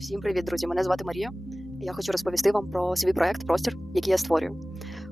Всім привіт, друзі! Мене звати Марія. Я хочу розповісти вам про свій проект Простір, який я створюю.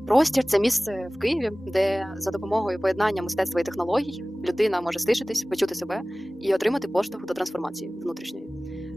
Простір це місце в Києві, де за допомогою поєднання мистецтва і технологій людина може стишитись, почути себе і отримати поштовх до трансформації внутрішньої.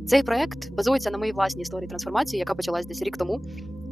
Цей проект базується на моїй власній історії трансформації, яка почалась десь рік тому,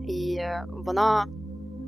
і е, вона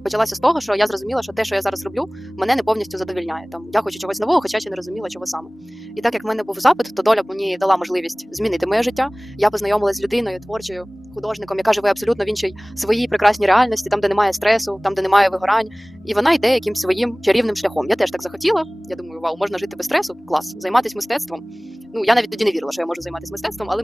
почалася з того, що я зрозуміла, що те, що я зараз роблю, мене не повністю задовільняє. Там я хочу чогось нового, хоча ще не розуміла, чого саме. І так як в мене був запит, то доля мені дала можливість змінити моє життя. Я познайомилася з людиною, творчою художником, яка живе абсолютно в іншій своїй прекрасній реальності, там, де немає стресу, там, де немає вигорань, і вона йде якимсь своїм чарівним шляхом. Я теж так захотіла. Я думаю, вау, можна жити без стресу, клас, займатися мистецтвом. Ну я навіть тоді не вірила, що я можу займатися мистецтвом, але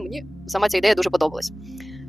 мені сама ця ідея дуже подобалась.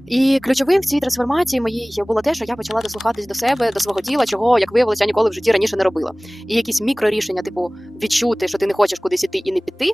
І ключовим в цій трансформації моїй було те, що я почала дослухатись до себе, до свого тіла, чого, як виявилося, я ніколи в житті раніше не робила. І якісь мікрорішення, типу відчути, що ти не хочеш кудись іти і не піти,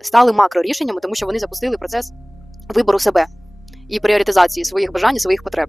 стали макрорішеннями, тому що вони запустили процес вибору себе і пріоритизації своїх бажань, і своїх потреб.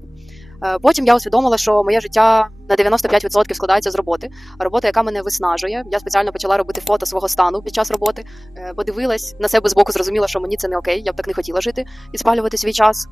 Е, Потім я усвідомила, що моє життя на 95% складається з роботи. Робота, яка мене виснажує. Я спеціально почала робити фото свого стану під час роботи. Е, Подивилась на себе збоку, зрозуміла, що мені це не окей, я б так не хотіла жити і спалювати свій час.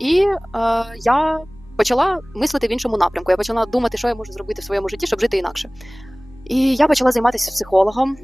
І е, я почала мислити в іншому напрямку. Я почала думати, що я можу зробити в своєму житті, щоб жити інакше. І я почала займатися психологом,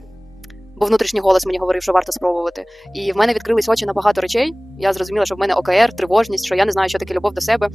бо внутрішній голос мені говорив, що варто спробувати. І в мене відкрились очі на багато речей. Я зрозуміла, що в мене ОКР, тривожність, що я не знаю, що таке любов до себе.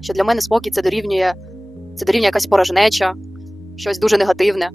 Що для мене спокій це дорівнює, це дорівнює якась порожнеча, щось дуже негативне.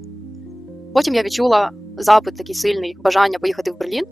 Потім я відчула запит такий сильний, бажання поїхати в Берлін.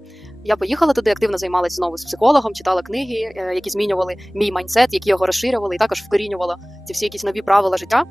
Я поїхала туди, активно займалася знову з психологом, читала книги, е, які змінювали мій майндсет, які його розширювали, і також вкорінювала ці всі якісь нові правила життя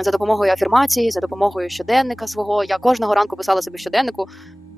за допомогою афірмації, за допомогою щоденника свого. Я кожного ранку писала собі щоденнику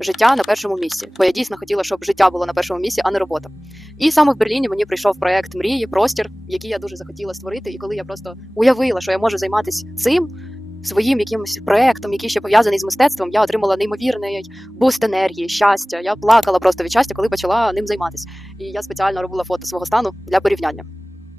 життя на першому місці, бо я дійсно хотіла, щоб життя було на першому місці, а не робота. І саме в Берліні мені прийшов проект мрії, простір, який я дуже захотіла створити. І коли я просто уявила, що я можу займатися цим. Своїм якимось проектом, який ще пов'язаний з мистецтвом, я отримала неймовірний буст енергії, щастя. Я плакала просто від щастя, коли почала ним займатися. І я спеціально робила фото свого стану для порівняння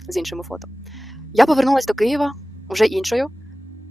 з іншими фото. Я повернулася до Києва вже іншою.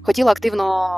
Хотіла активно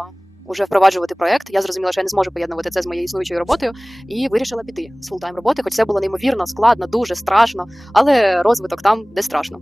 вже впроваджувати проект. Я зрозуміла, що я не зможу поєднувати це з моєю існуючою роботою, і вирішила піти з фултайм роботи, хоч це було неймовірно, складно, дуже страшно, але розвиток там, де страшно.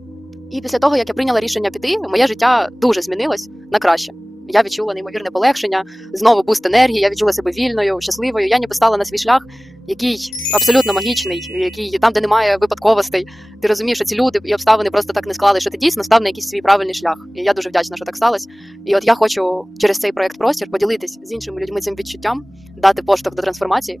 І після того, як я прийняла рішення піти, моє життя дуже змінилось на краще. Я відчула неймовірне полегшення, знову буст енергії. Я відчула себе вільною, щасливою. Я ніби стала на свій шлях, який абсолютно магічний, який там, де немає випадковостей. Ти розумієш, що ці люди і обставини просто так не склали, що ти дійсно став на якийсь свій правильний шлях. І я дуже вдячна, що так сталося. І от я хочу через цей проект простір поділитись з іншими людьми цим відчуттям, дати поштовх до трансформації.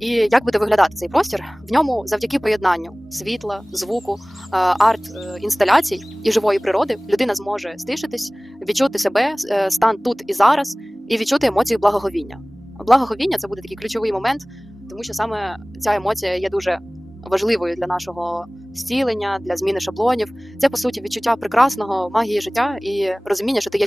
І як буде виглядати цей простір? В ньому завдяки поєднанню світла, звуку, е, арт-інсталяцій і живої природи людина зможе стишитись, відчути себе, е, стан тут і зараз, і відчути емоцію благоговіння. Благоговіння це буде такий ключовий момент, тому що саме ця емоція є дуже важливою для нашого зцілення, для зміни шаблонів. Це по суті відчуття прекрасного магії життя і розуміння, що ти є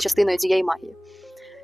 частиною цієї магії.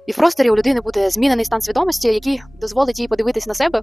І в просторі у людини буде змінений стан свідомості, який дозволить їй подивитись на себе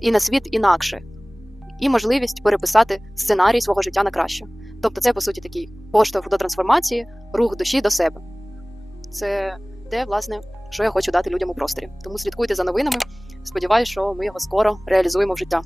і на світ інакше, і можливість переписати сценарій свого життя на краще. Тобто, це по суті такий поштовх до трансформації, рух душі до себе. Це те, власне, що я хочу дати людям у просторі. Тому слідкуйте за новинами. Сподіваюсь, що ми його скоро реалізуємо в життя.